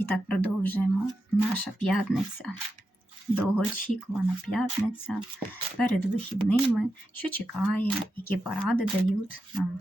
І так продовжуємо. Наша п'ятниця. Довгоочікувана п'ятниця перед вихідними, що чекає, які поради дають нам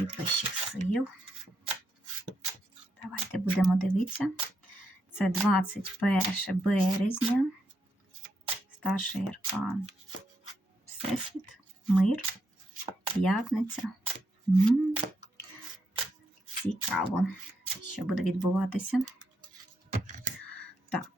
від вищих сил. Давайте будемо дивитися. Це 21 березня. Старший аркан. Всесвіт, мир, п'ятниця. Цікаво, що буде відбуватися. Так.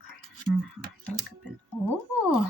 О!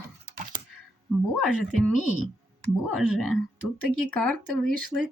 Боже ти мій! Боже, тут такі карти вийшли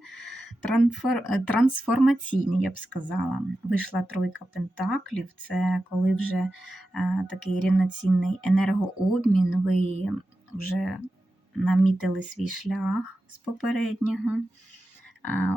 трансфор... трансформаційні, я б сказала. Вийшла тройка пентаклів. Це коли вже е, такий рівноцінний енергообмін, ви вже намітили свій шлях з попереднього,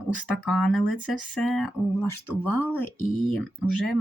устаканили це все, улаштували і вже,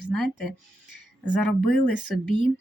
знаєте, заробили собі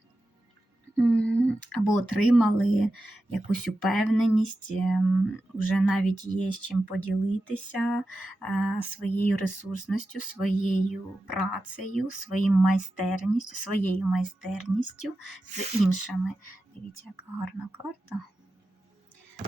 або отримали якусь упевненість, ем, вже навіть є з чим поділитися е, своєю ресурсністю, своєю працею, своїм майстерністю, своєю майстерністю з іншими. Дивіться, яка гарна карта.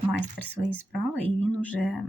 Майстер своєї справи, і він уже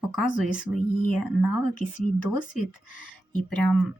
показує свої навики, свій досвід і прям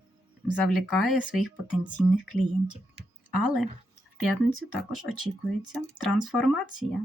завлікає своїх потенційних клієнтів. Але в п'ятницю також очікується трансформація.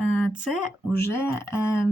Е, Це вже е,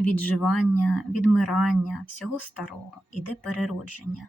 відживання, відмирання всього старого, іде переродження.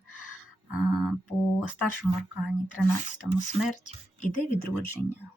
По старшому аркані, 13-му смерть, іде відродження.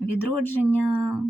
Відродження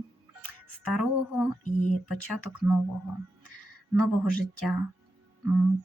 старого і початок нового, нового життя.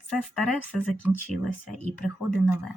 Це старе все закінчилося і приходить нове.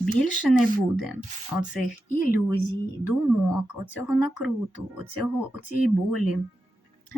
Більше не буде оцих ілюзій, думок, оцього накруту, оцього, оцієї болі,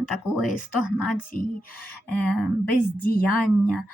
такої стогнації, е, бездіяння.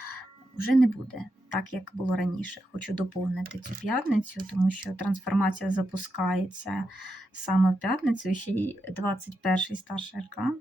Вже не буде так, як було раніше. Хочу доповнити цю п'ятницю, тому що трансформація запускається саме в п'ятницю, ще й 21-й старший аркан.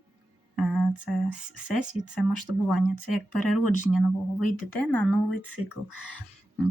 Е, Це всесвіт, це масштабування, це як переродження нового. Ви йдете на новий цикл.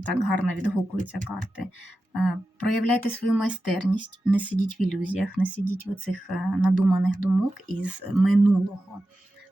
Так гарно відгукуються карти. Е, Проявляйте свою майстерність, не сидіть в ілюзіях, не сидіть в оцих е, надуманих думок із минулого.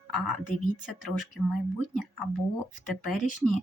А дивіться трошки в майбутнє або в теперішнє,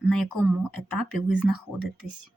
на, якому етапі ви знаходитесь.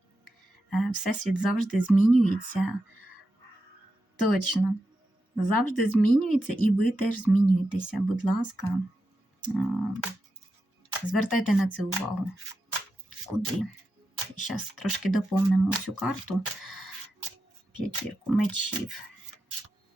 Всесвіт завжди змінюється. Точно. Завжди змінюється, і ви теж змінюєтеся. Будь ласка, е, звертайте на це увагу. Куди? Зараз трошки доповнимо цю карту. П'ятірку мечів.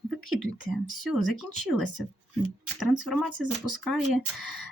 Викидуйте, все, закінчилося. Трансформація запускає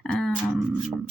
ем,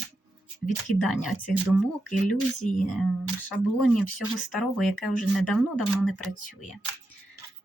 відкидання цих думок, ілюзій, ем, шаблонів, всього старого, яке вже недавно-давно не працює.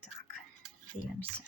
Так, дивимося.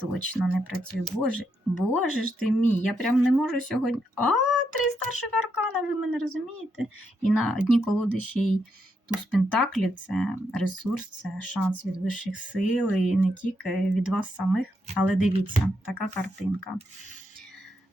Точно не працює. Боже, боже ж ти мій, я прям не можу сьогодні. А, три старших аркана, ви мене розумієте? І на одній колоди ще й туз пентаклів це ресурс, це шанс від вищих сил, і не тільки від вас самих. Але дивіться, така картинка.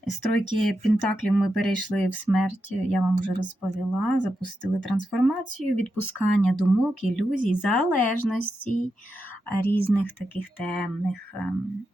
З тройки пентаклів ми перейшли в смерть, я вам вже розповіла. Запустили трансформацію, відпускання думок, ілюзій, залежностей різних таких темних, ем,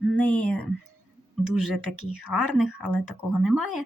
не дуже таких гарних, але такого немає.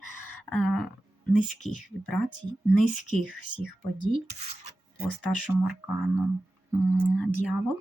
е, Низьких вібрацій, низьких всіх подій по старшому аркану дьявол.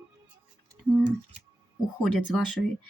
Уходять з вашої,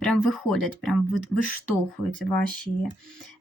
прям виходять, прям ви- виштовхують ваші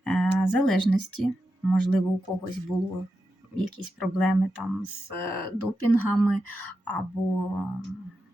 е, залежності. Можливо, у когось було якісь проблеми там з е, допінгами або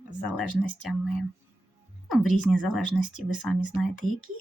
залежностями, ну, в різні залежності, ви самі знаєте, які.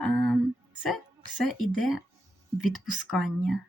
Е, Це все іде відпускання.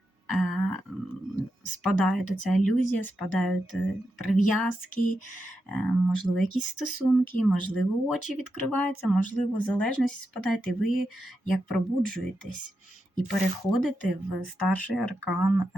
Спадає ця ілюзія, спадають е, прив'язки, е, можливо, якісь стосунки, можливо, очі відкриваються, можливо, залежність спадає, і ви як пробуджуєтесь і переходите в старший аркан е,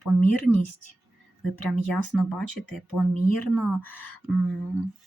помірність. Ви прям ясно бачите, помірно,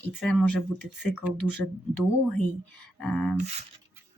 і це може бути цикл дуже довгий.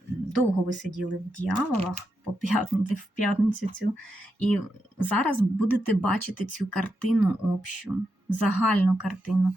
Довго ви сиділи в діяволах, по п'ятниці, в п'ятницю цю. І зараз будете бачити цю картину общу, загальну картину,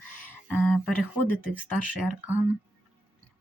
е, переходити в старший аркан.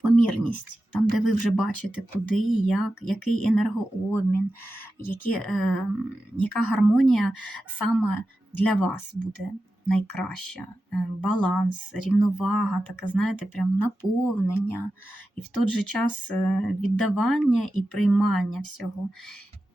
Помірність, там, де ви вже бачите, куди, як, який енергообмін, які, е, яка гармонія саме для вас буде найкраща. Е, баланс, рівновага, таке, знаєте, прям наповнення, і в той же час е, віддавання і приймання всього.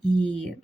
І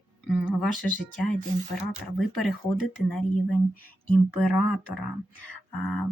ваше життя йде імператор. Ви переходите на рівень імператора,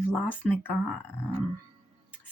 власника. ем,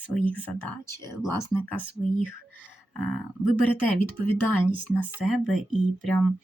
своїх задач, власника своїх. е, Ви берете відповідальність на себе і прям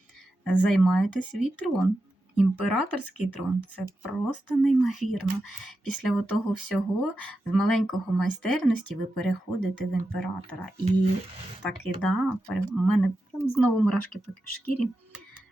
займаєте свій трон. Імператорський трон це просто неймовірно. Після того всього з маленького майстерності ви переходите в імператора. І таки, да, у мене знову мурашки по шкірі.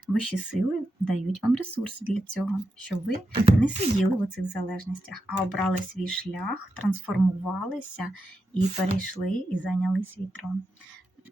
Вищі сили дають вам ресурси для цього, щоб ви не сиділи в оцих залежностях, а обрали свій шлях, трансформувалися і перейшли і зайняли свій трон.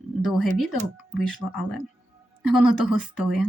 Довге відео вийшло, але воно того стоїть.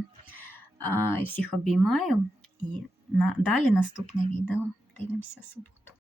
Всіх обіймаю і на, далі наступне відео. Дивимося суботу.